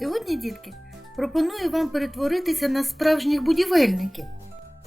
Сьогодні, дітки, пропоную вам перетворитися на справжніх будівельників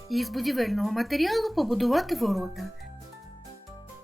і з будівельного матеріалу побудувати ворота.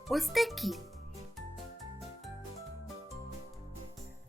Ось такі.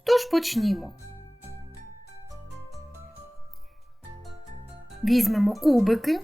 Тож почнімо. Візьмемо кубики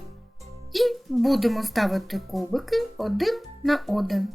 і будемо ставити кубики один на один.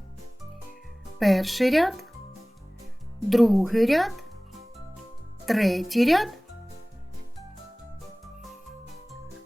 Перший ряд, другий ряд, третій ряд,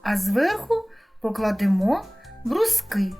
а зверху покладемо бруски.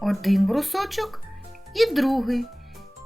Один брусочок і другий.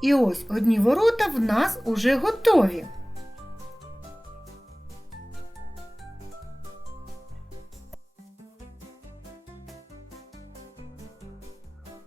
І ось одні ворота в нас уже готові.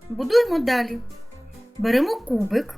Будуємо далі. Беремо кубик.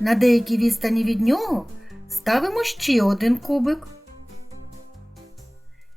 На деякій відстані від нього ставимо ще один кубик.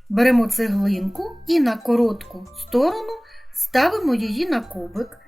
Беремо цеглинку і на коротку сторону ставимо її на кубик.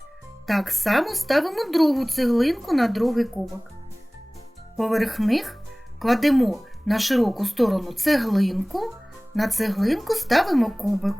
Так само ставимо другу цеглинку на другий кубик. Поверх них кладемо на широку сторону цеглинку, на цеглинку ставимо кубик.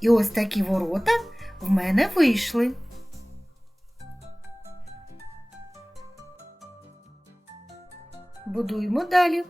І ось такі ворота в мене вийшли. Будуємо далі.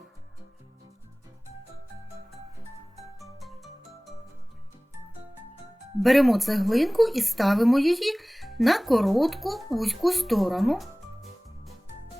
Беремо цеглинку і ставимо її на коротку вузьку сторону.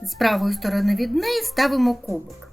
З правої сторони від неї ставимо кубик.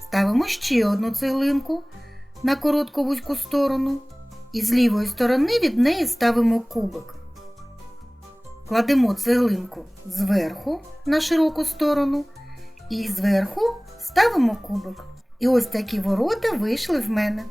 Ставимо ще одну цеглинку на коротку вузьку сторону. І з лівої сторони від неї ставимо кубик. Кладемо цеглинку зверху на широку сторону. І зверху ставимо кубик. І ось такі ворота вийшли в мене.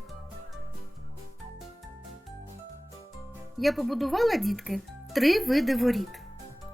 Я побудувала, дітки, три види воріт.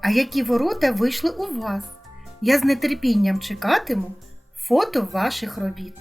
А які ворота вийшли у вас? Я з нетерпінням чекатиму фото ваших робіт.